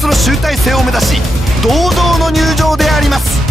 スの集大成を目指し堂々の入場であります。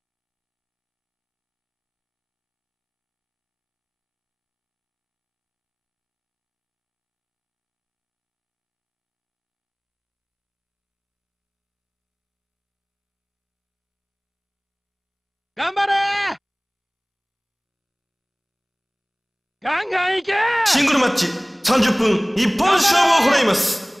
ガンガンいけ！シングルマッチ30分一本勝負を行います。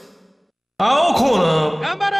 青コーナー。頑張れ！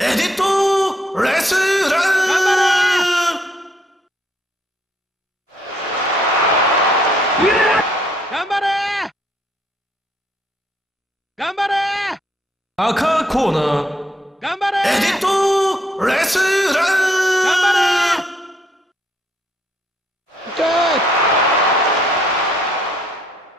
エディットレスラー。頑張頑張れ！頑張れ！赤コーナー頑張れエディットレスラー頑張れ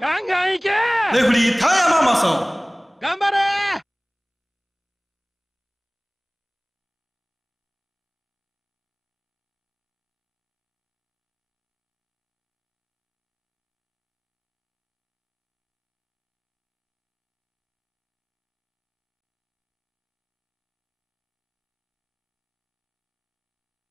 ガンガンいけレフリー田山正頑張れ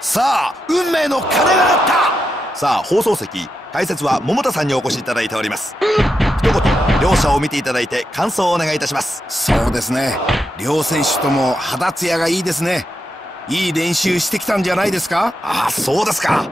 さあ運命の鐘が鳴った。さあ放送席解説は桃田さんにお越しいただいております。一言両者を見ていただいて感想をお願いいたします。そうですね。両選手とも肌ツヤがいいですね。いい練習してきたんじゃないですか？ああそうですか。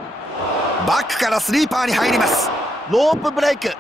バックからスリーパーに入ります。ロープブレイク。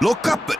ロックアップ。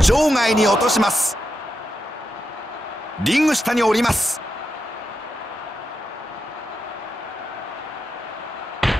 場外に落としますリング下に降ります。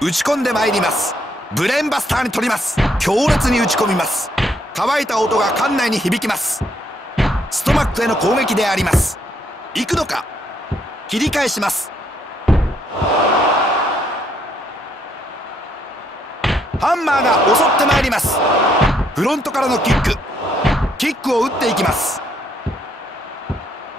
打ち込んでまいります。ブレーンバスターに取ります。強烈に打ち込みます。乾いた音が館内に響きます。ストマックへの攻撃であります。行くのか？切り返します。ハンマーが襲ってまいります。フロントからのキック。キックを打っていきます。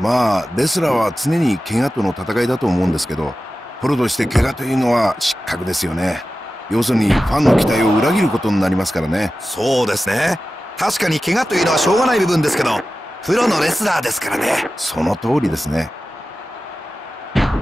まあレスラーは常に怪我との戦いだと思うんですけどプロとして怪我というのは失格ですよね。要するにファンの期待を裏切ることになりますからね。そうですね。確かに怪我というのはしょうがない部分ですけどプロのレスラーですからね。その通りですね。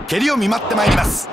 蹴りを見舞ってまいります。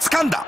掴んだ。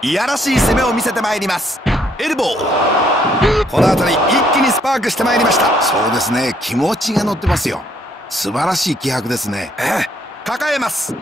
いやらしい攻めを見せてまいりますエルボー。この辺り一気にスパークしてまいりました。そうですね。気持ちが乗ってますよ。素晴らしい気迫ですね。ええ。抱えます。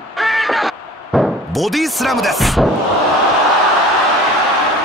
ボディスラムです。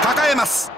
抱えます。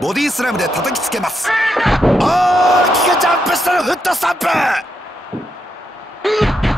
ボディスラムで叩きつけます。大きくジャンプしてるフットスタンプ。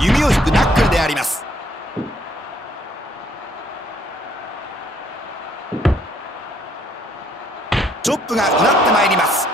弓を引くナックルであります。ップがうなってまいります。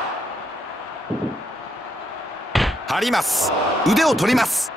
張ります。腕を取ります。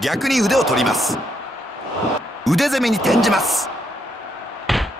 逆に腕を取ります。腕攻めに転じます。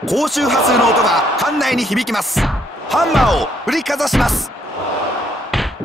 高周波数の音が館内に響きます。ハンマーを振りかざします。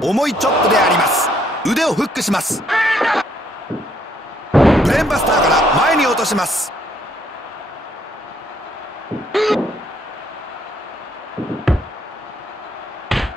重いチョップであります。腕をフックします。ブレンバスターから前に落とします。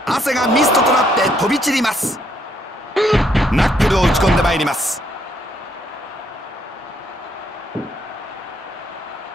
汗がミストとなって飛び散ります。ナックルを打ち込んでまいります。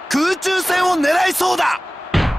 空中戦を狙いそうだ。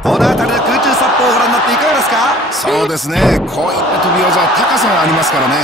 この辺りで空中殺法をご覧になっていかがですか？そうですね。こういった飛び技は高さがありますからね。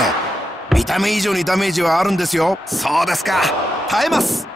見た目以上にダメージはあるんですよ。そうですか。耐えます。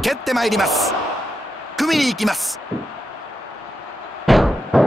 蹴ってまいります。組みに行きます。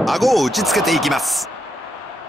顎を打ちつけていきます。引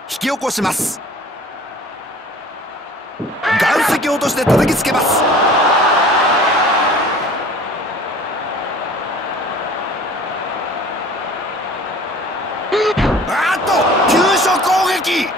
き起こします。岩石落として叩きつけます。あっと急所攻撃。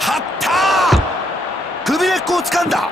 張った首根っこを掴んだ。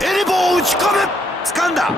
エルボーを打ち込む。掴んだ。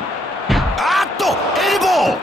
あっとエルボー。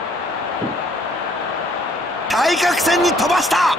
対角線に飛ばした。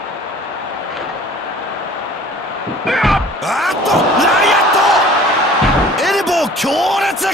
あっとラリアット。エルボー強烈。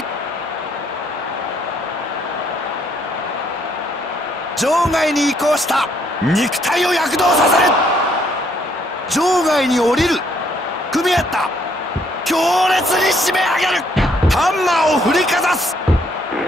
場外に移行した。肉体を躍動させる。場外に降りる。組み合った。強烈に締め上げる。ハンマーを振りかざす。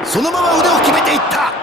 そのまま腕を決めていった。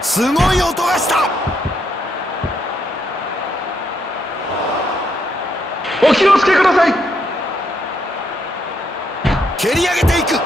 すごい音がした。お気をつけください。蹴り上げていく。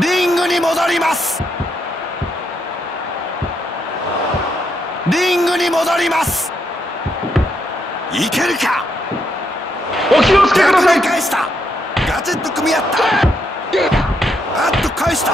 リングに戻ります。リングに戻ります。いけるか。お気をつけください。返した。ガチッと組み合った返した。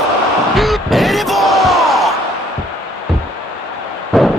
エルボー。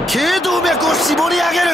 頸動脈を絞り上げる。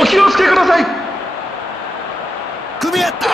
お気をつけください。組み合った。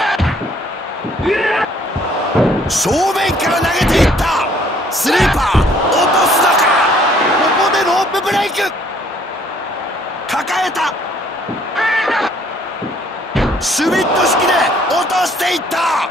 正面から投げていった。スリーパー落とすのか。ここでロープブレイク。抱えた。シュミット式で落としていった。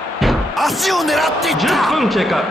足を狙っていっ10た分経過。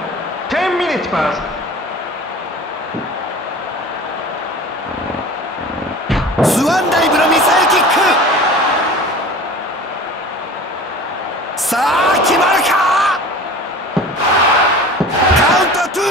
10 minutes pass スワンダイブのミサイルキック。さあ決まるか。カウント2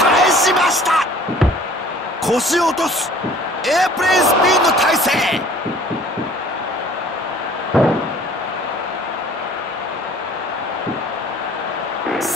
返しました。腰を落とす。エアプレーンスピンの体勢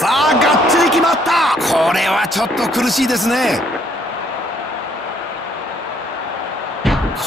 さあがっちり決まった。これはちょっと苦しいですね。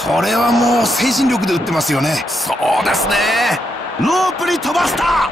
これはもう精神力で打ってますよね。そうですね。ロープに飛ばした。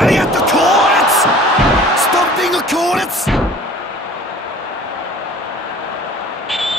ラリアット強烈。ストッピング強烈。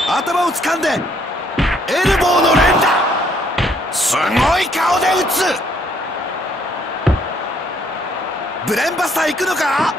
頭を掴んでエルボーの連打。すごい顔で打つ。ブレンバスター行くのか？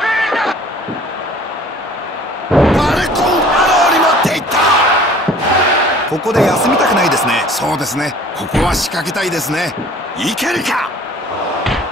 ファルコンアローに持っていった！ここで休みたくないですね。そうですね。ここは仕掛けたいですね。いけるか？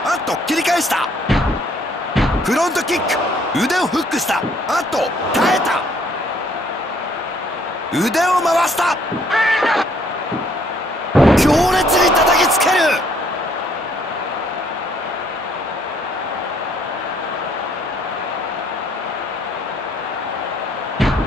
あっと切り返した！フロントキック！腕をフックした！あっと耐えた！腕を回した強烈に叩きつける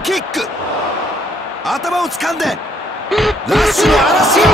キック頭を掴んでラッシュの嵐を襲う。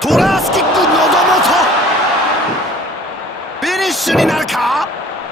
トラースキック望むと。フィニッシュになるか？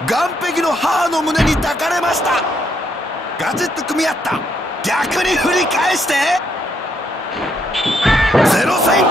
岸壁の母の胸に抱かれました。ガチッと組み合った。逆に振り返して。ゼロ戦。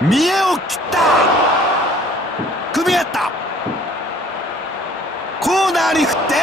見栄を切った。ーに振って。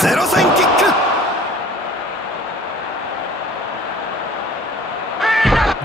ゼロ戦キック。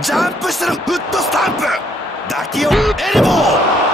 ジャンプしてるフットスタンプ。抱きをエルボー。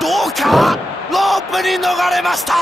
どうかロープに逃れました。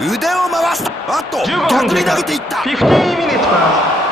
腕を回した。あっと15分経過。逆に投げていった15 minutes pass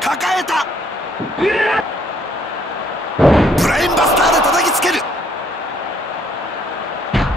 抱えたブレインバスターで叩きつける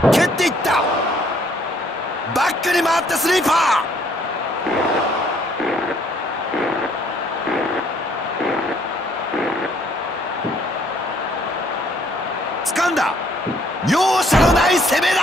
蹴っていった。バックに回ってスリーパー。掴んだ。容赦のない攻めだ。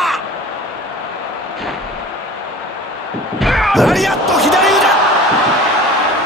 ラリアット左腕。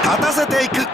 立たせていく。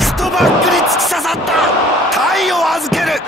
ストバックに突き刺さった。体を預ける。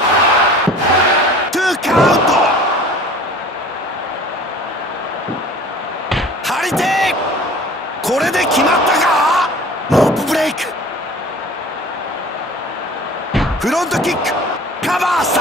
トゥーカウント張り手これで決まったか？ロープブレイク。フロントキック。カバーした。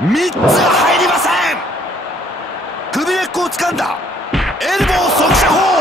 3つ入りません。首根っこを掴んだ。エルボー速射砲。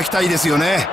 破口を開きたいですよね。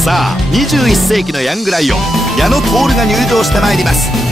さあ21世紀のヤングライオン矢野徹が入場してまいります。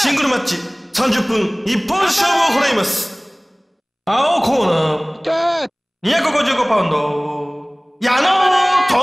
シングルマッチ30分一本勝負を行います。青コーナー。行け255パウンド。矢野徹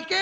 行けよ。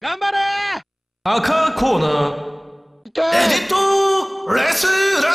頑張れ。赤コーナー。エディットレスラー。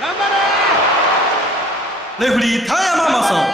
頑張れ。レフリー田山頑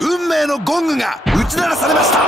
正張れ運命のゴングが打ち鳴らされました。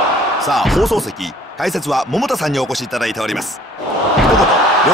さあ放送席解説は桃田さんにお越しいただいております。一言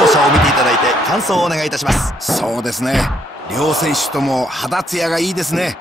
両者を見ていただいて感想をお願いいたします。そうですね。両選手とも肌ツヤがいいですね。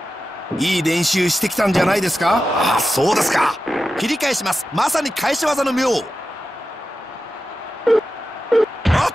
いい練習してきたんじゃないですか？ああそうですか。切り返します。まさに返し技の妙。おっ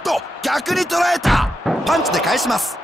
と逆に捉えた。パンチで返します。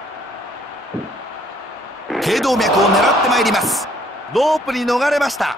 頸動脈を狙ってまいりますロープに逃れました。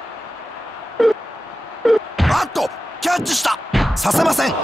あっとキャッチした。させません。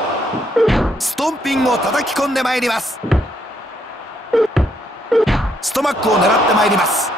ストンピングを叩き込んでまいります。ストマックを狙ってまいります。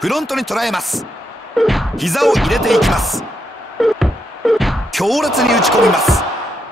フロントに捉えます。膝を入れていきます。強烈に打ち込みます。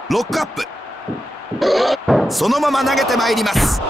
ロックアップ。そのまま投げてまいります。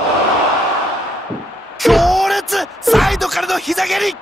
強烈サイドからの膝蹴り。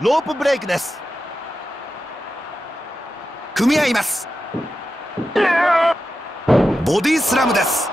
ロープブレイクです。組み合います。ボディスラムです。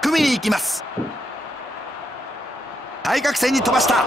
組みに行きます。対角線に飛ばした。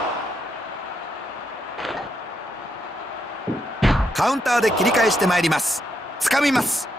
カウンターで切り返してまいります。掴みます。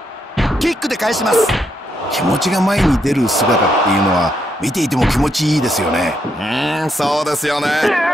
キックで返します。気持ちが前に出る姿っていうのは見ていても気持ちいいですよね。うーんそうですよね。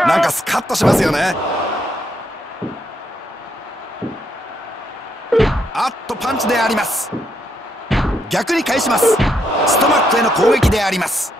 なんかスカッとしますよね。あっとパンチであります。逆に返します。ストマックへの攻撃であります。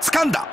掴んだ。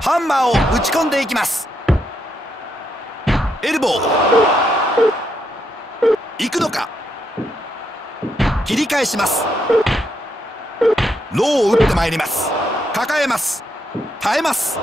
ハンマーを打ち込んでいきます。エルボー。行くのか切り返します。ローを打ってまいります。抱えます。耐えます。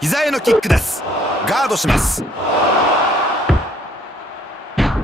膝へのキックです。ガードします。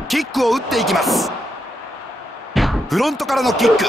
キックを打っていきます。フロントからのキック。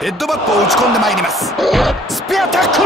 ヘッドバットを打ち込んでまいります。スペアタック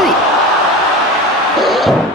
ル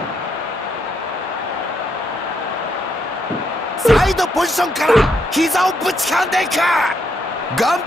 サイドポジションから膝をぶちかんでいく。岸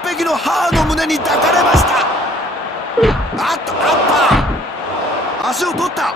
壁の母の胸に抱かれました。あっとアッパー。足を取った。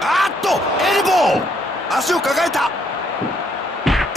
あっとエルボー。足を抱えた。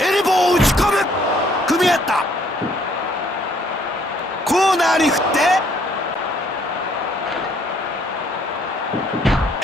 エルボーを打ち込む。組み合った。コーナーに振って。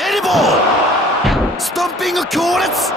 エルボー。ストンピング強烈。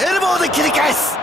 エルボーで切り返す。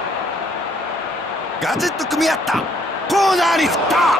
ガチッと組み合った。コーナーに振った。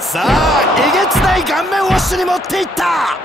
さあえげつない顔面ウォッシュに持っていった。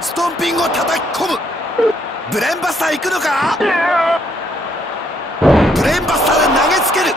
ストンピングを叩き込む。ブレンバスター行くのか？ブレンバスターで投げつける。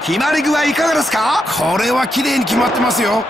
決まり具合いかがですか？これは綺麗に決まってますよ。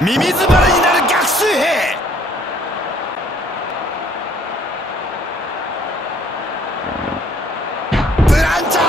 ミミズバレになる逆水兵。ブランチャ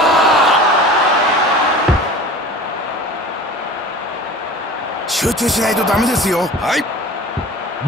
集中しないとダメですよ。ーはい。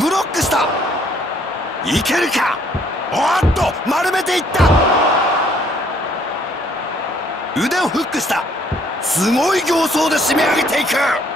ブロックした。いけるか。おっと丸めていった。腕をフックした。すごい形相で締め上げていく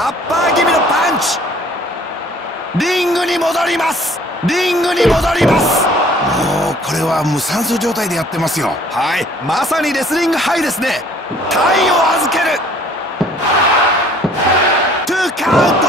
アッパー気味のパンチ。リングに戻ります。リングに戻ります。もうこれは無酸素状態でやってますよ。はい。まさにレスリングハイですね。体を預ける。トゥーカウント。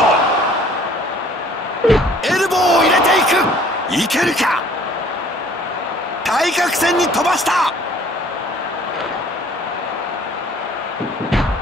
エルボーを入れていく。いけるか。対角線に飛ばした。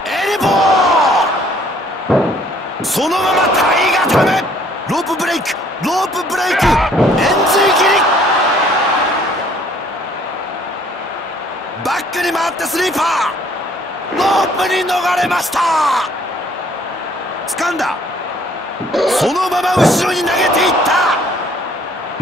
エルボーそのまま体固めロープブレイクロープブレイク円髄切り。バックに回ってスリーパー。ロープに逃れました。掴んだ。そのまま後ろに投げていった。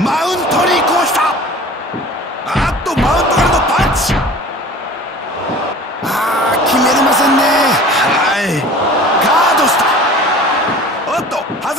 マウントに移行した。あっとマウントからのパンチ。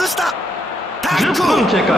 外した。タッ10ク分経過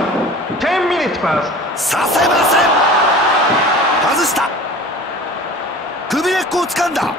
10 minutes pass させません。外した。首根っこを掴んだ。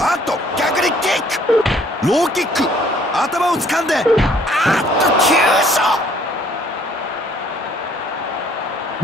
あっと逆にキック。ローキック。頭を掴んで。あっと急所。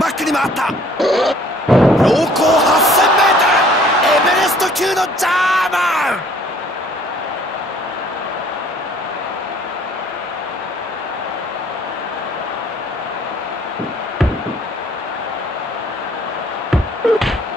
バックに回った。標高 8000m エベレスト級のジャーマン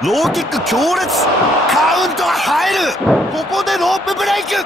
ローキック強烈。カウントが入る。ここでロープブレイク。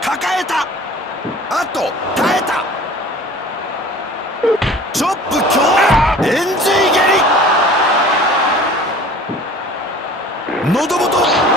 抱えた。あと耐えた。チョップ強烈。円髄蹴り。喉元。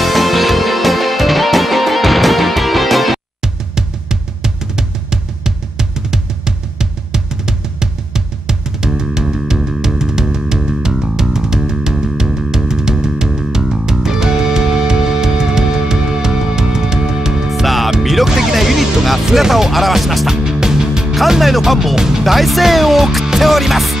ファンも大声援を送っております。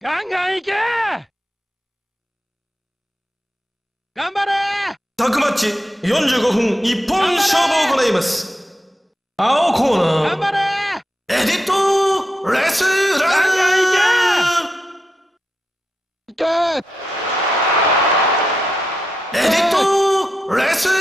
ガンガンいけ！頑張れ！タッグマッチ45分一本勝負を行います。青コーナー。頑張れ！エディットレスラーいけ！エディットレスラー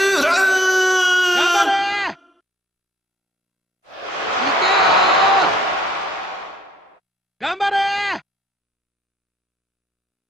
頑張れいけよ頑張れ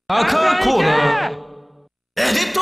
赤コーナーエディット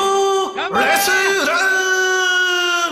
レスラー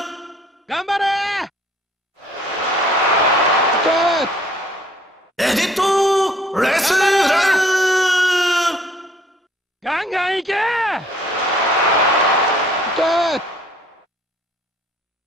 頑張れ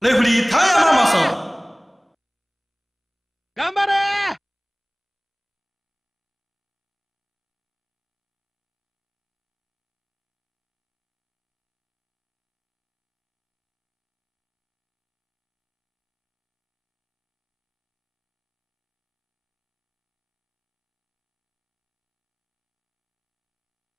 レフリー田山正頑張れ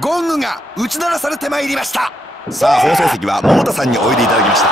ゴングが打ち鳴らされてまいりました。さあ放送席は桃田さんにおいでいただきました。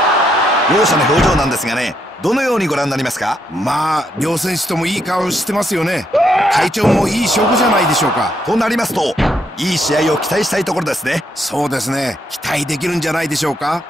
両者の表情なんですがねどのようにご覧になりますか？まあ両選手ともいい顔してますよね。会長もいい証拠じゃないでしょうか。となりますといい試合を期待したいところですね。そうですね。期待できるんじゃないでしょうか。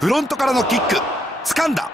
フロントからのキック掴んだ。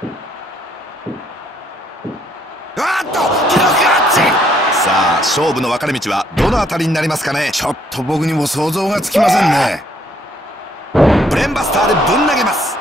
あっと記録アッチさあ勝負の分かれ道はどの辺りになりますかね？ちょっと僕にも想像がつきませんね。ブレンバスターでぶん投げます。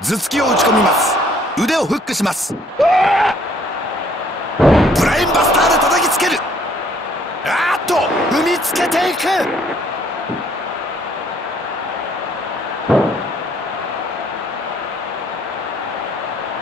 頭突きを打ち込みます。腕をフックします。ブレインバスターで叩きつける。あっと踏みつけていく。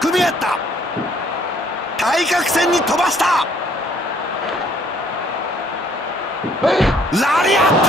組み合った。対角線に飛ばした。ラリアット。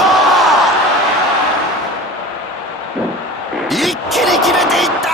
一気に決めていった。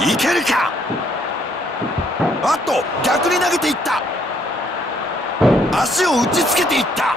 いけるか。あっと逆に投げていった。足を打ちつけていった。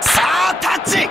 さあタッチ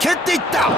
蹴っていった。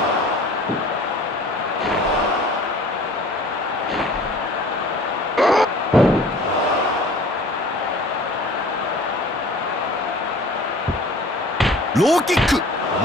ローキック。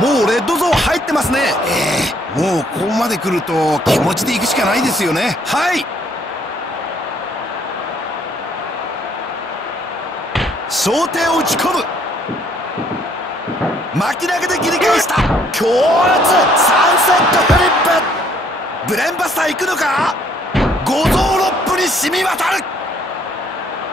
もうレッドゾーン入ってますね。ええもうここまで来ると気持ちで行くしかないですよね。はい小手を打ち込む。巻き投げで切り返した。強烈。3セットフリップ。ブレンバスター行くのか？五臓六腑に染み渡る。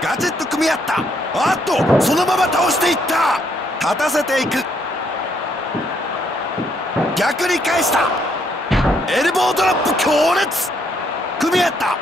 ガチッと組み合った。あっとそのまま倒していった。立たせていく。逆に返した。エルボードロップ強烈。組み合った。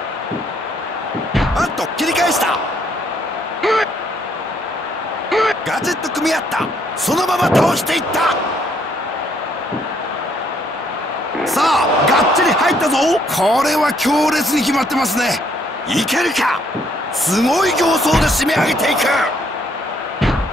あっと切り返した。ガチッと組み合った。そのまま倒していった。さあがっちり入ったぞ。これは強烈に決まってますね。いけるか。すごい形相で締め上げていく。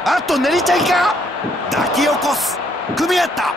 あと練りちゃいか抱き起こす。組み合った。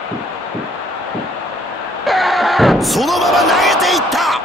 そのまま投げていった。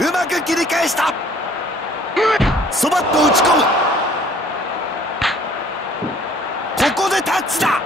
うまく切り返した。そばっと打ち込む。ここでタッチだ。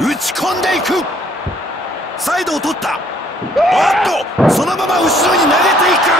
打ち込んでいく。サイドを取った。あっとそのまま後ろに投げていく。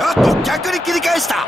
あっと逆に切り返した。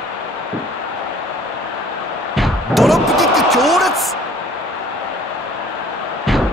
ドロップキック強烈。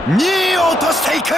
2位を落としていく。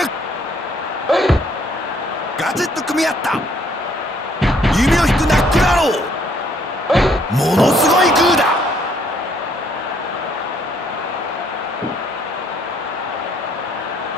ガチッと組み合った。指を引くナックルアローものすごいグーだ。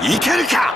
いけるか？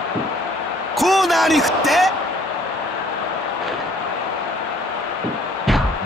コーナーに振って。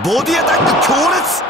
ボディアタック強烈。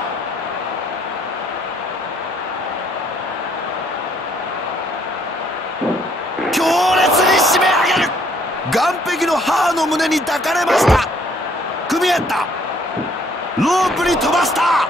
強烈に締め上げる。岸壁の母の胸に抱かれました。組み合った。ロープに飛ばした。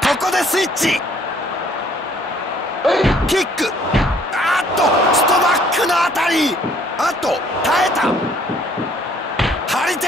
ここでスイッチ。キック。あっとストバックの当たり。あと耐えた。張り手。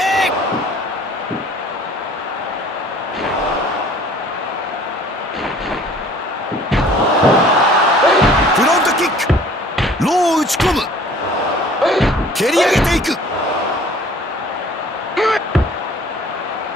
フロントキック。ローを打ち込む。蹴り上げていく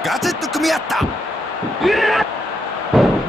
ガチッと組み合った。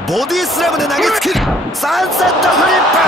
ボディスラムで投げつける。サンセットフリップ。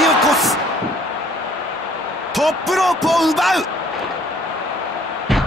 引き起こす。トップロープを奪う。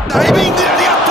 ダイビングラリアッ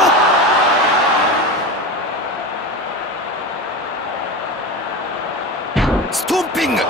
トストンピング。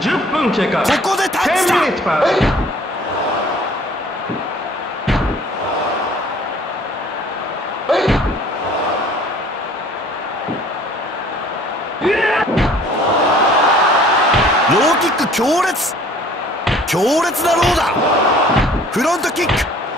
10分経過。ここでタッチ10だ強烈。強烈なローだ。フロントキック。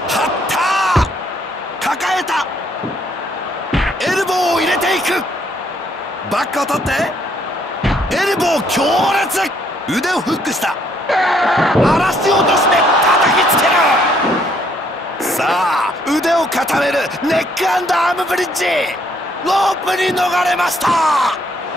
張った抱えた。エルボーを入れていく。バックを取って。エルボー強烈。腕をフックした。荒らし落として叩きつける。さあ腕を固める。ネックアンダーアームブリッジ。ロープに逃れました。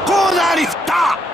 コーナーに振った。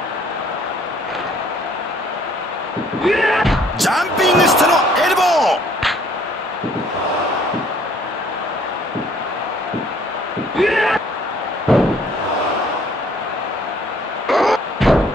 ジャンピングしてのエルボー。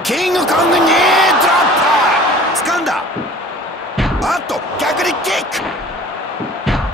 キングコングにドロップ掴んだあっと逆にキック。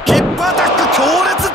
ヒップアタック強烈。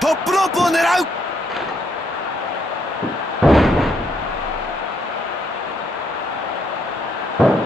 トップロープを狙う。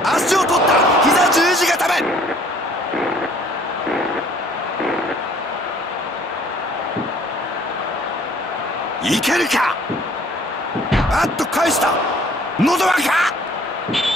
足を取った。膝十字固め。いけるか。あっと返した。喉輪か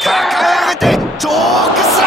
抱え上げてチョークス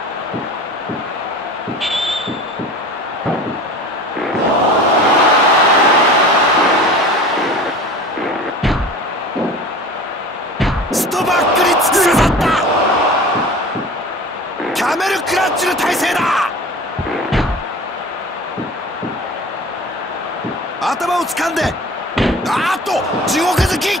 地獄好き。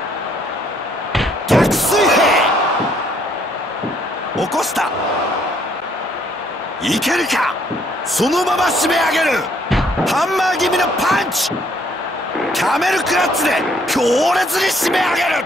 逆水平起こした。いけるか。そのまま締め上げる。ハンマー気味のパンチ。キャメルクラッチで強烈に締め上げる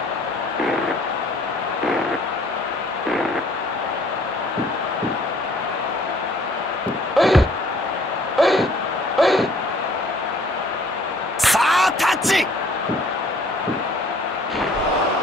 さあタッチ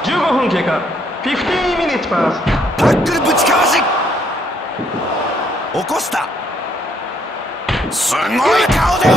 15分経過15 minutes pass タックルぶちかわし。起こした。すごい顔で打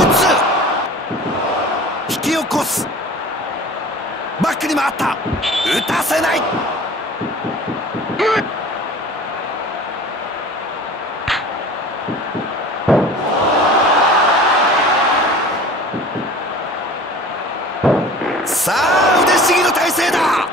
つ。引き起こす。バックに回った。打たせないさあ腕しぎの体勢だ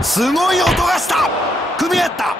すごい音がした。組み合った。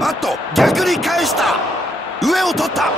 あと逆に返した。上を取った。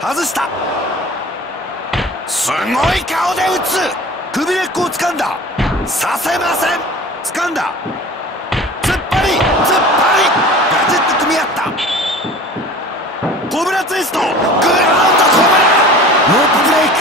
外した。すごい顔で打つ。首根っこを掴んだ。させません。掴んだ。突っ張り突っ張り。ガチッと組み合った。コブラツイスト。グラウンドコブラ。ロープブレイク。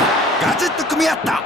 ガチッと組み合った。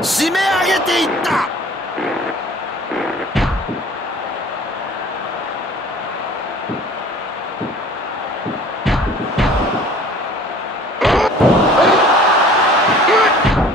締め上げていった。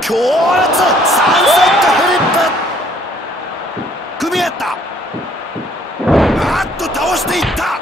強烈サンセットフリップ。組み合った。あっと倒していった。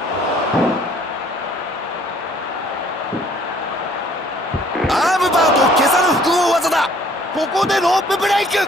アームバーと消さの複合技だ。ここでロープブレイク。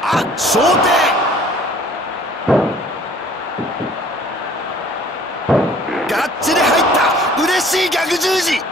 あ焦点がっちり入った。嬉しい逆十字。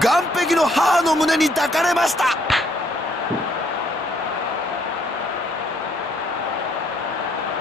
岸壁の母の胸に抱かれました。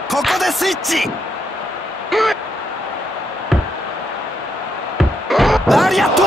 ここでスイッチ。ありがとう。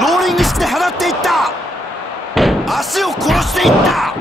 ローリング式で放っていった。足を殺していった。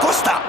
起こした。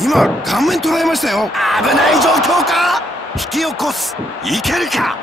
今顔面捉えましたよ。危ない状況か。引き起こす。いけるか。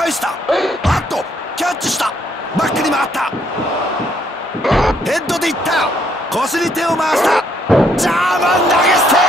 返した。あっとキャッチした。バックに回った。ヘッドでいった腰に手を回した。ジャーマン投げ捨て。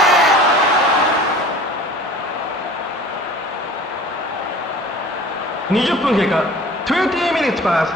20分経過。20 minutes pass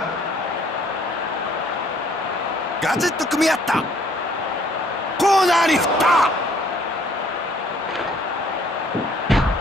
ガチッと組み合った。コーナーに振った。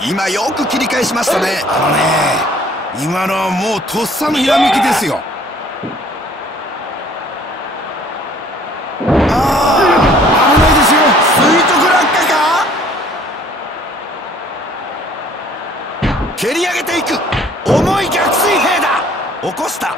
今よく切り返しましたね。あのね今のはもうとっさのひらめきですよ。ああ危ないですよ。垂直落下か？蹴り上げていく。重い逆水平だ。起こした。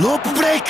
ロープブレイク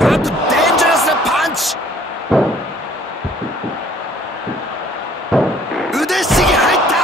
あとデンジャラスなパンチ腕ひしぎ入った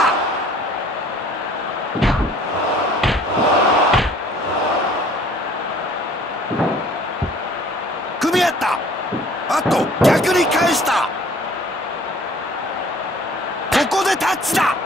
組み合った。あと逆に返した。ここでタッチだ。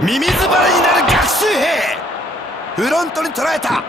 ミミズバレになる逆水平フロントに捉えた。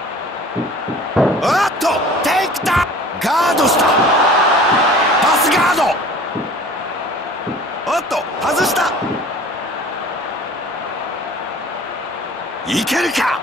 あっとテイクだガードしたパスガードおっと外したいけるか？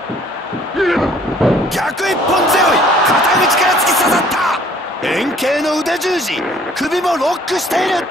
逆一本強い肩口から突き刺さった。円形の腕十字首もロックしている。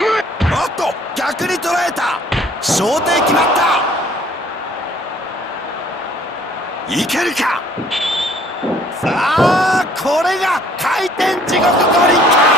おっと逆に捉えた。焦点決まった。いけるか？さあこれが回転地獄五輪か。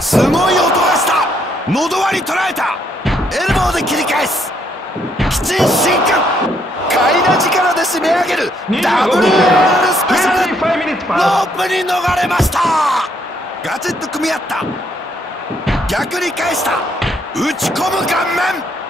すごい音がした。喉割り捉えた。エルボーで切り返す。きちん進化快な力で締め上げる。WAR スペシャル。25 minutes ロープに逃れました。ガチッと組み合った。逆に返した。打ち込む顔面。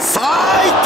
さあ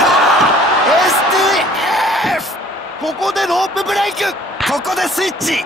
ここでロープブレイク。ここでスイッチ。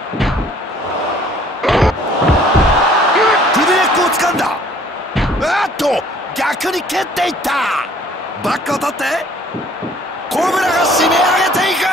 首根っこを掴んだ。あっと逆に蹴っていった。バックを取って。コブラが締め上げていく。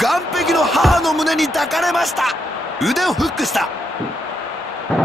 岸壁の母の胸に抱かれました。腕をフックした。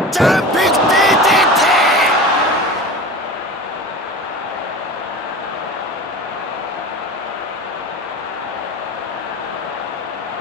ジャンピング DDT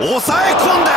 抑え込んで。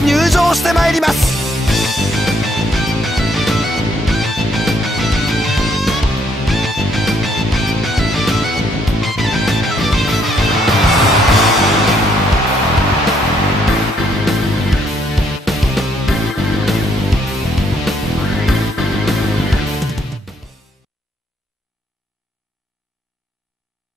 入場してまいります。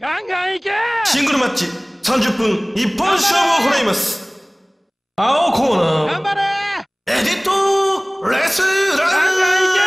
ガンガン行け!シングルマッチ30分一本勝負を行います青コーナー頑張れ!エディットレスラーガンガン行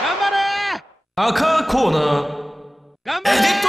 頑張れ赤コーナー頑張れエディッ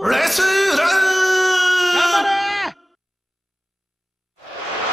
トレスラー頑張れ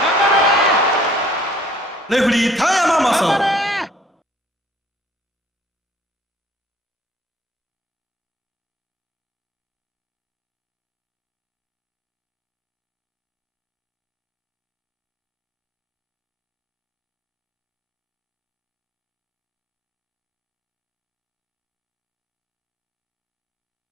頑レフリー田山張正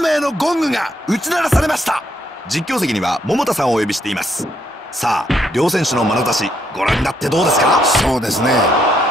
運命のゴングが打ち鳴らされました。実況席には桃田さんをお呼びしています。さあ両選手の眼差しご覧になってどうですか？そうですね。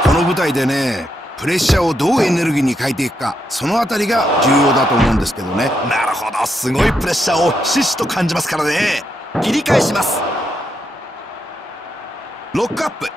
この舞台でねプレッシャーをどうエネルギーに変えていくかそのあたりが重要だと思うんですけどね。なるほど。すごいプレッシャーをひしひしと感じますからね。切り返します。ロックアップ。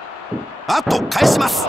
あと返します。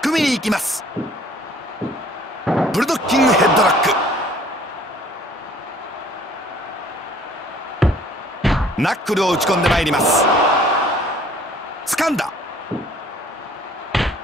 組みに行きますブルドッキングヘッドラック。ナックルを打ち込んでまいります。掴んだ。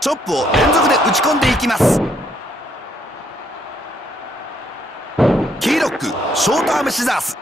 チョップを連続で打ち込んでいきます。キーロックショートアームシザース。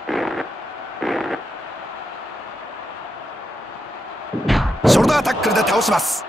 ショルダータックルで倒します。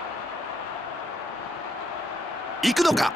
行くのか？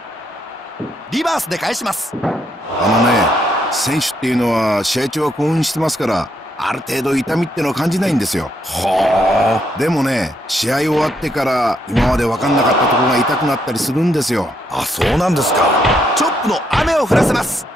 リバースで返します。あのね選手っていうのは試合中は興奮してますからある程度痛みってのは感じないんですよ。はでもね試合終わってから今まで分かんなかったところが痛くなったりするんですよ。あそうなんですか。チョップの雨を降らせます。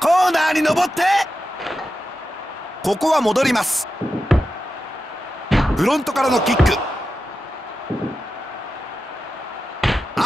コーナーに登ってここは戻ります。フロントからのキック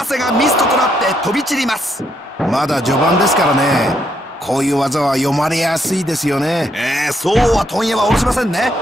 汗がミストとなって飛び散ります。まだ序盤ですからね。こういう技は読まれやすいですよね。えー、そうは問屋は下ろしませんね。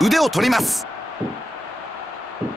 腕を取ります。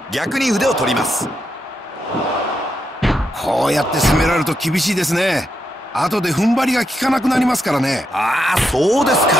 逆に腕を取ります。こうやって攻められると厳しいですね。後で踏ん張りが効かなくなりますからね。ああそうですか。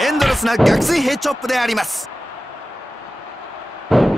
エンドレスな逆水平チョップであります。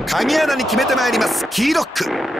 鍵穴に決めてまいります。キーロック。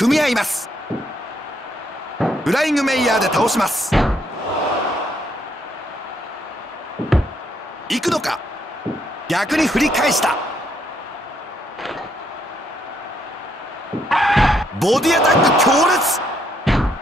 組み合います。フライングメイヤーで倒します。行くのか？逆に振り返した。ボディアタック強烈。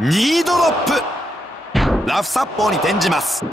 ニードロップ。ラフ殺法に転じます。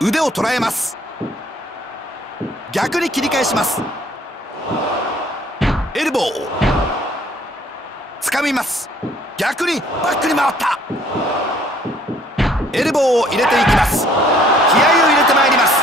腕を捉えます。逆に切り返します。エルボー。掴みます。逆にバックに回った。エルボーを入れていきます。気合を入れてまいります。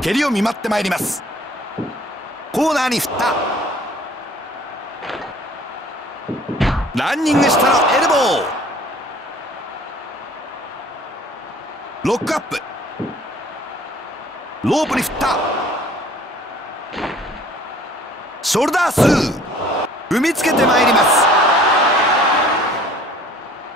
蹴りを見舞ってまいります。コーナーに振った。ランニングしたのエルボー。ロックアップ。ロープに振った。ショルダースー。踏みつけてまいります。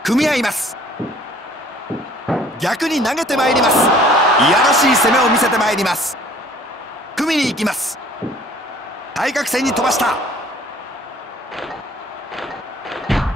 組み合います。逆に投げてまいります。いやらしい攻めを見せてまいります。組みに行きます。対角線に飛ばした。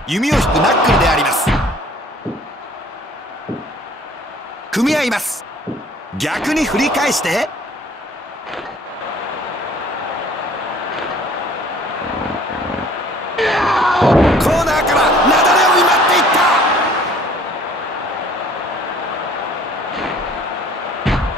弓を引くナックルであります。組み合います。逆に振り返してコーナーから雪崩を見舞っていった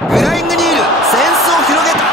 フライングニールセンスを広げた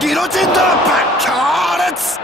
ギロチンドロップ強烈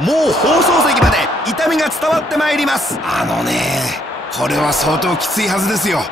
もう放送席まで痛みが伝わってまいります。あのねこれは相当きついはずですよ。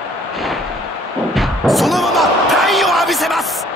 そのまま太陽を浴びせます。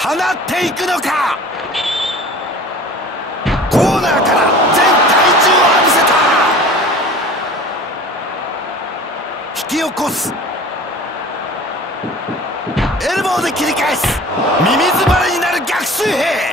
放っていくのか。コーナーから全体重を浴びせた。引き起こす。エルボーで切り返す。ミミズバレになる逆水平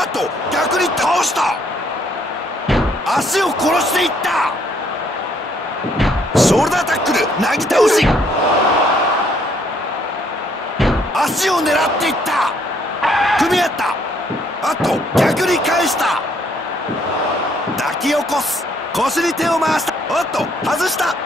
あと逆に倒した。足を殺していった。ショルダータックルなぎ倒し。足を狙っていった。組み合った。あと逆に返した。抱き起こす。腰に手を回した。おっと外した。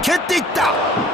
蹴っていった。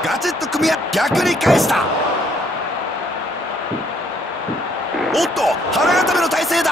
ガチッと組み合逆に返した。おっと腹固めの体勢だ。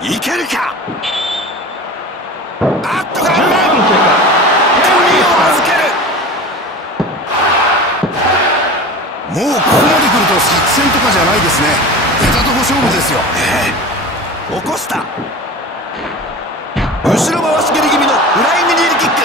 いけるか。あっとが10分経過距離を預ける。もうここまで来ると作戦とかじゃないですね。出たとこ勝負ですよ。起こした。後ろ回し蹴り気味のフライングニールキック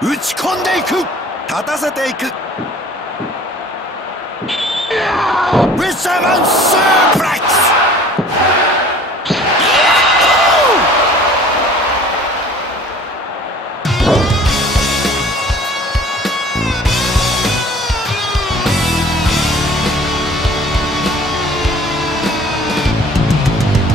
打ち込んでいく。立たせていく。ウィッシャーマンスープラ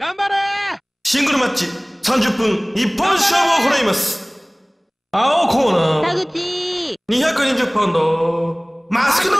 頑張れ!シングルマッチ30分一本勝負を行います青コーナー田口220ポンドマスクの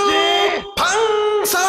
パンサー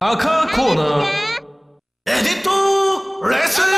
田口赤ナーエディットレスラー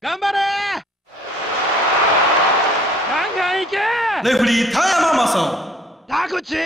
頑張れガンガンいけレフリー田山正田口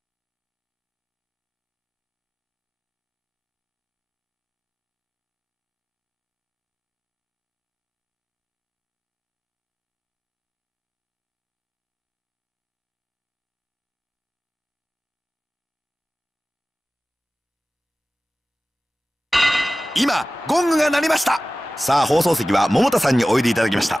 今ゴングが鳴りました。さあ放送席は桃田さんにおいでいただきました。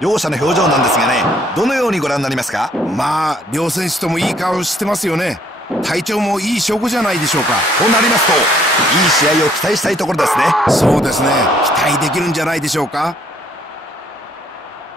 両者の表情なんですがねどのようにご覧になりますか？まあ両選手ともいい顔してますよね。体調もいい証拠じゃないでしょうか。となりますといい試合を期待したいところですね。そうですね。期待できるんじゃないでしょうか。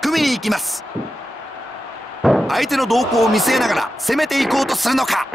組みに行きます。相手の動向を見据えながら攻めていこうとするのか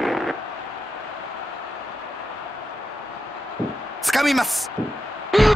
掴みます。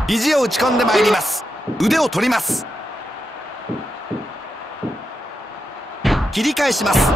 肘を打ち込んでまいります。腕を取ります。切り返します。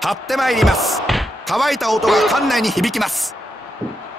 張ってまいります。乾いた音が館内に響きます。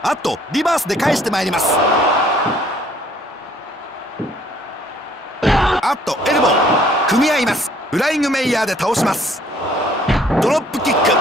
あとリバースで返してまいります。あとエルボー組み合います。フライングメイヤーで倒します。ドロップキック。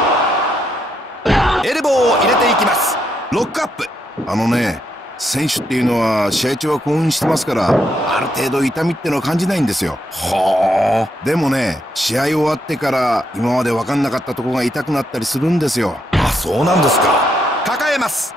エルボーを入れていきます。ロックアップ。あのね選手っていうのは試合中は興奮してますからある程度痛みってのは感じないんですよ。はあ。でもね試合終わってから今まで分かんなかったとこが痛くなったりするんですよ。あそうなんですか。抱えます。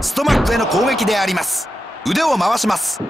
ストマックへの攻撃であります。腕を回します。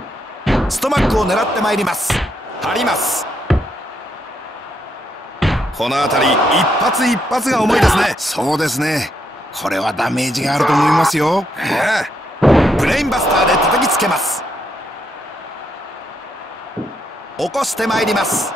ストマックを狙ってまいります。張ります。この辺り一発一発が重いですね。そうですねこれはダメージがあると思いますよ。ブレインバスターで叩きつけます。起こしてまいります。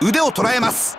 腕を捉えます。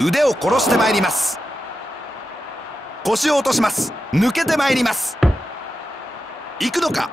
腕を殺してまいります。腰を落とします。抜けてまいります。行くのか？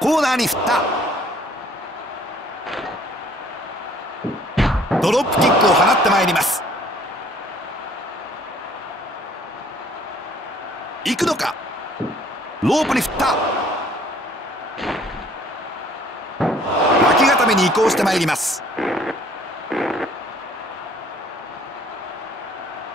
コーナーに振った。ドロップキックを放ってまいります。くのか？ロープに振った。脇固めに移行してまいります。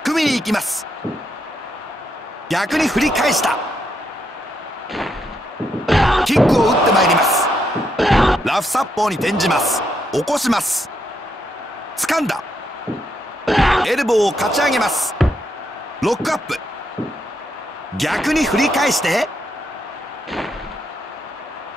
組みに行きます。逆に振り返した。キックを打ってまいります。ラフサッポーに転じます。起こします。掴んだ。エルボーをかち上げます。ロックアップ。逆に振り返して。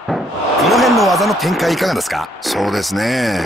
この辺の技の展開いかがですか？そうですね。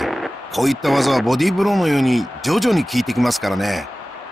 こういった技はボディーブローのように徐々に効いてきますからね。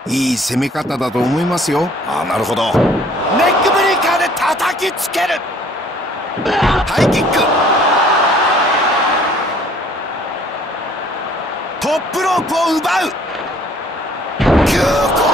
いい攻め方だと思いますよ。ああなるほど。ネックブレーカーで叩きつける。ハイキック。トップロープを奪う。急降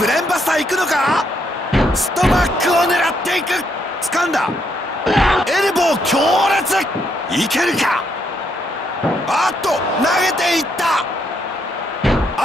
ブレンバスター行くのか？ストマックを狙っていく。掴んだ。エルボー強烈。いけるか？あっと投げていった。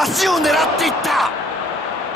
足を狙っていった。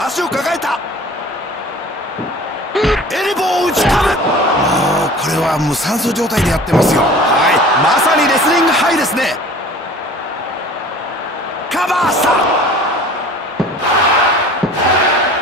足を抱えた。エルボーを打ち込む。もうこれは無酸素状態でやってますよ。はい。まさにレスリングハイですね。カバーした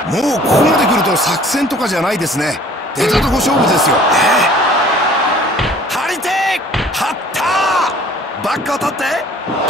もうここまで来ると作戦とかじゃないですね。出たとこ勝負ですよ。張り手張ったバックを取って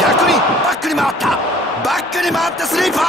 逆にバックに回った。バックに回ってスリーパー。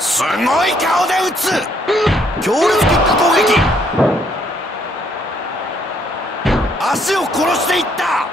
すごい顔で打つ。強烈キック攻撃。足を殺していった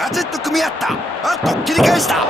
ガジェット組み合った。あっと切り返した。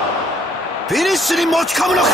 フィニッシュに持ち込むのか。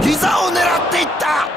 膝を狙っていった。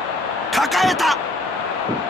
抱えた。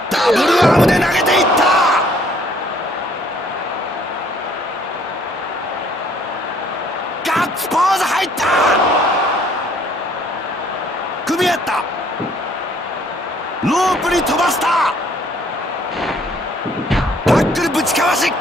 ダブルアームで投げていったガッツポーズ入った組み合ったロープに飛ばしたタックルぶちかわし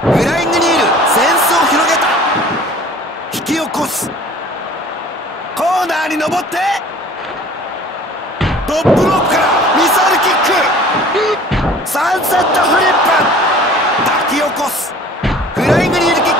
フライングニールセンスを広げた引き起こすコーナーに登ってトップロープからミサイルキックサンセットフリップ抱き起こすフライングニールキッ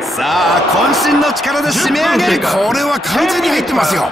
クさあ渾身の力で締め上げる。これは完全に入ってますよ。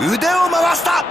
腕を回した。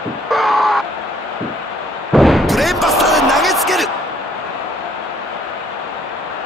プレーンバスターで投げつける。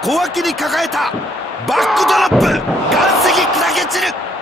小脇に抱えた。バックドロップ。岩石砕け散る。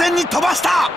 線に飛ばした。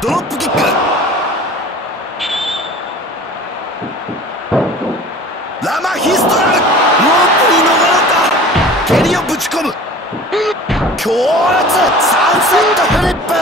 ドロップキック。ラマヒストラル。ロープに逃れた。蹴りをぶち込む。強烈。サンセットフリップ。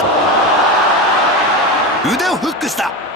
腕をフックした。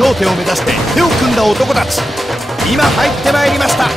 頂点を目指して手を組んだ男たち。今入ってまいりました。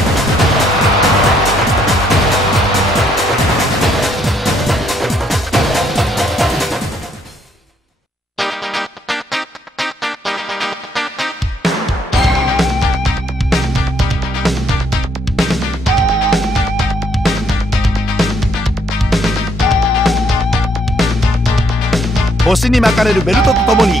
に巻かれるベルトとともに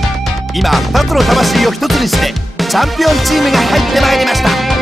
今2つの魂を1つにしてチャンピオンチームが入ってまいりました。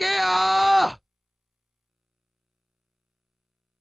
けよ。ー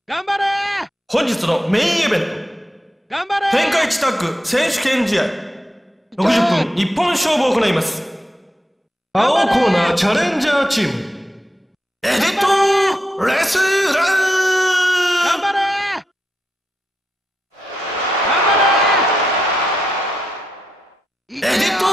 頑張れ。本日のメインイベント。頑張れ。天下一タッグ選手権試合。60分一本勝負を行います。青コーナーチャレンジャーチーム。エディットレスラー頑張れ頑張れエディット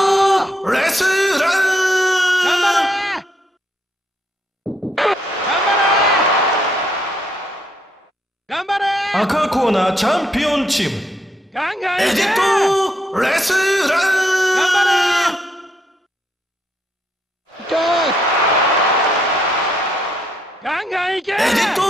レスラ頑張ーれ頑張れ頑張れ赤コーナーチャンピオンチームガンガンエディットレスラー頑張れいけガンガンいけエディット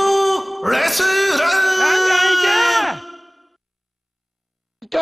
レスラーガンガンいけいけ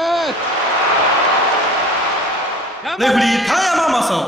頑張れレフリー田山正雄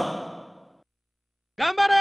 頑張れ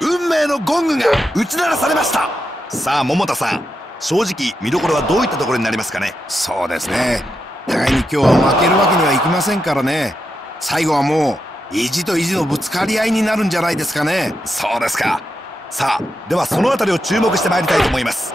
運命のゴングが打ち鳴らされました。さあ桃田さん。正直見どころはどういったところになりますかね？そうですね。互いに今日は負けるわけにはいきませんからね。最後はもう意地と意地のぶつかり合いになるんじゃないですかね。そうですか。さあではその辺りを注目してまいりたいと思います。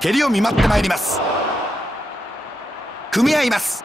蹴りを見舞ってまいります。組み合います。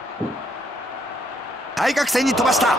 対角線に飛ばした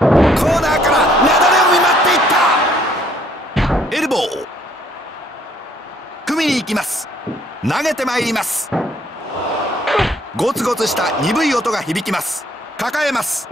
コーナーから雪崩を見舞っていったエルボー組みに行きます。投げてまいります。ゴツゴツした鈍い音が響きます。抱えます。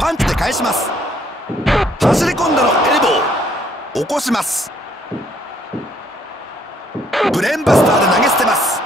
パンチで返します。走り込んだのエルボー。起こします。ブレンバスターで投げ捨てます。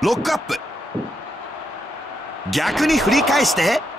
ロックアップ。逆に振り返して。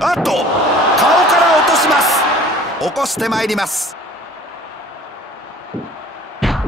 あっと顔から落とします。起こしてまいります。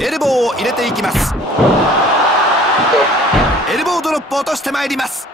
エルボーを入れていきます。エルボードロップを落としてまいります。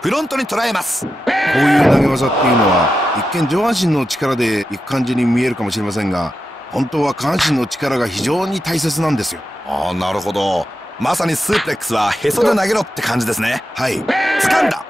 フロントに捉えます。こういう投げ技っていうのは一見上半身の力でいく感じに見えるかもしれませんが本当は下半身の力が非常に大切なんですよ。ああなるほど。まさにスープレックスはへそで投げろって感じですね。はい。掴んだ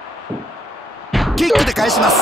キックで返します。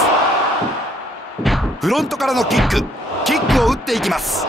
フロントからのキック。キックを打っていきます。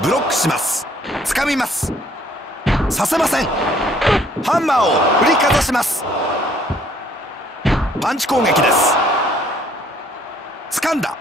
ブロックします。掴みます。させません。ハンマーを振りかざします。パンチ攻撃です。掴んだ。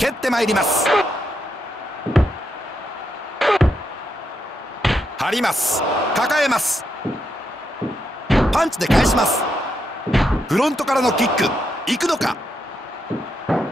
蹴ってまいります。張ります。抱えます。パンチで返します。フロントからのキック。行くのか？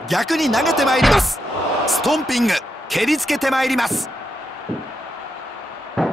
逆に投げてまいります。ストンピング。蹴りつけてまいります。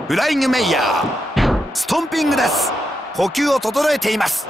フライングメイヤー。ストンピングです。呼吸を整えています。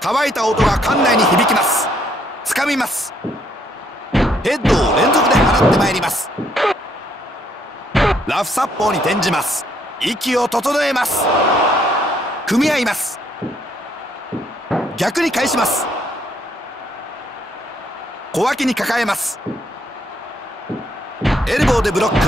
乾いた音が館内に響きます。掴みます。ヘッドを連続で払ってまいります。ラフ殺法に転じます。息を整えます。組み合います。逆に返します。小脇に抱えます。エルボーでブロック。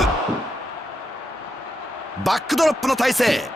バックドロップの体勢。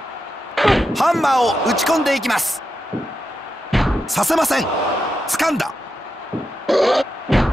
ハンマーを打ち込んでいきます。させません。掴んだ。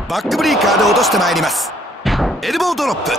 バックブリーカーで落としてまいります。エルボードロップ。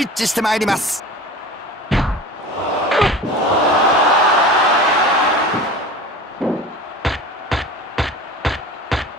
イッチしてまいります。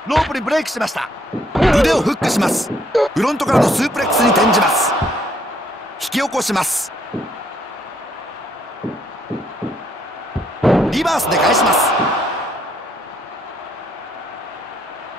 ロープにブレイクしました。腕をフックします。フロントからのスープレックスに転じます。引き起こします。リバースで返します。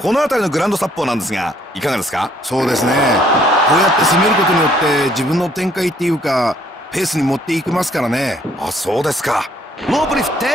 この辺りのグランド殺法なんですがいかがですか？そうですね。こうやって攻めることによって自分の展開っていうかペースに持っていきますからね。あそうですか。ロープに振って。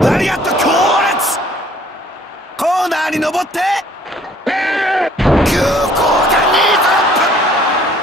ラリアット強烈。コーナーに登って。急降下2ドロッ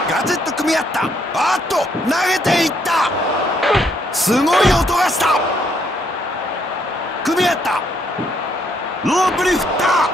プガチッと組み合った。あっと投げていった。すごい音がした。組み合ったロープに振った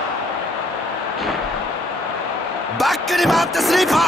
バックに回ってスリーパー。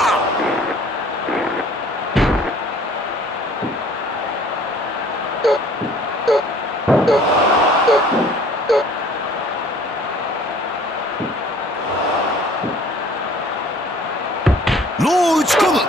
ローを打ち込む。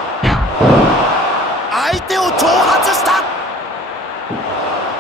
相手を挑発した。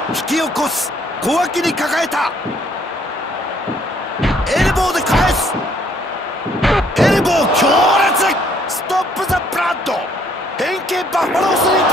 引き起こす。小脇に抱えた。強烈ストップザブラッド変形バッファロースリーパ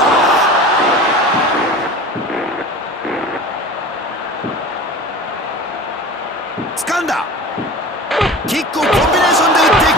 ー掴んだ!キックをコンビネーションで打っていく!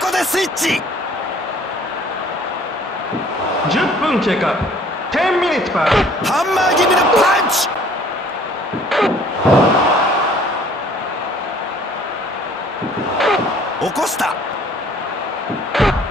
ここでスイッチ !10 分経過10 minutes pass ハンマー気味のパンチ起こした。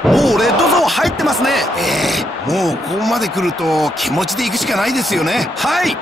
もうレッドゾーン入ってますね。ええ。もうここまで来ると気持ちで行くしかないですよね。はい。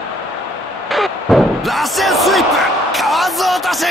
ラッシェンスイップ。かわず落とし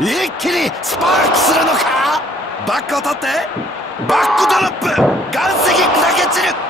一気にスパークするのか。バックを取って。バックドロップ。岩石砕け散る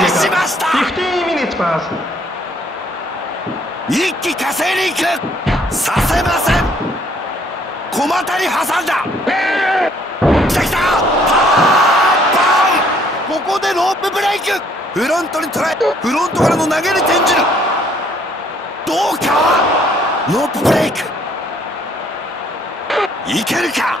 けるか？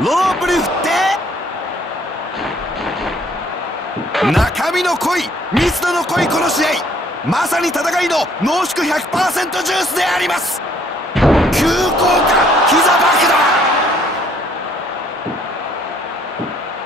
ロープに振って？中身の濃い密度の濃いこの試合。まさに戦いの濃縮100%ジュースであります。急降下膝爆弾。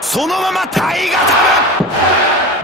そのまま体固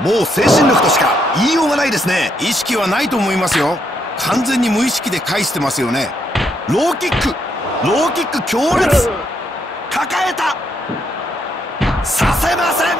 めもう精神力としか言いようがないですね。意識はないと思いますよ。完全に無意識で返してますよね。ローキック。ローキック強烈。抱えた。させません。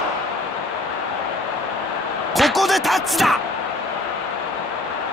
ここでタッチだ。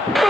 岸壁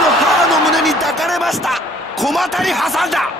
の母の胸に抱かれました。小股に挟んだ。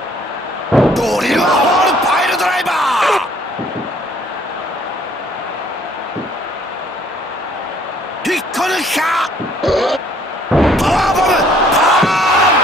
ドリルホールパイルドライバー。引っこ抜きかパワーボムパワ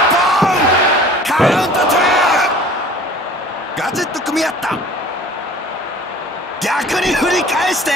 ーボムカウントトゥーガチッと組み合った逆に振り返して。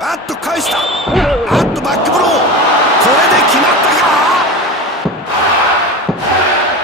あっと返した。あっとバックブローこれで決まったか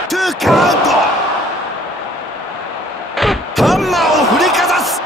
トゥーカウントハンマーを振りかざす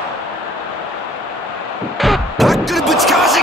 タックルぶちかわし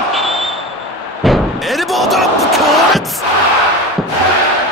エルボードロップ強烈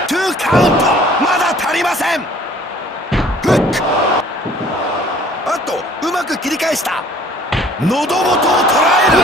トゥーカウントまだ足りませんフックあっとうまく切り返した。喉元を捉える。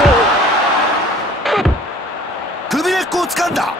首根っこを掴んだ。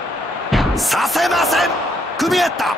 させません。組み合った。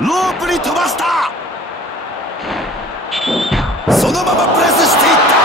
ロープに飛ばした。そのままプレスしていった。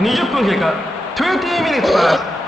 20分経過。20 minutes パス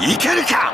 いけるか？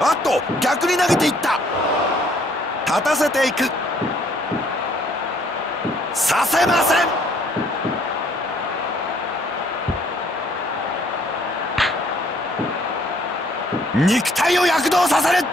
あっと逆に投げていった。立たせていく。させません。肉体を躍動させる。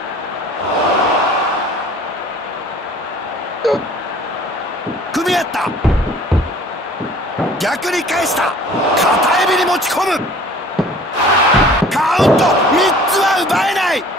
組み合った。逆に返した。片指に持ち込む。カウント3つは奪えない。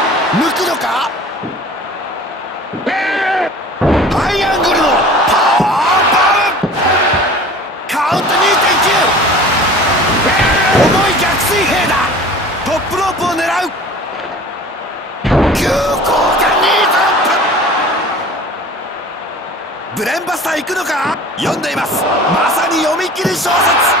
のか？読んでいます。まさに読み切り小説。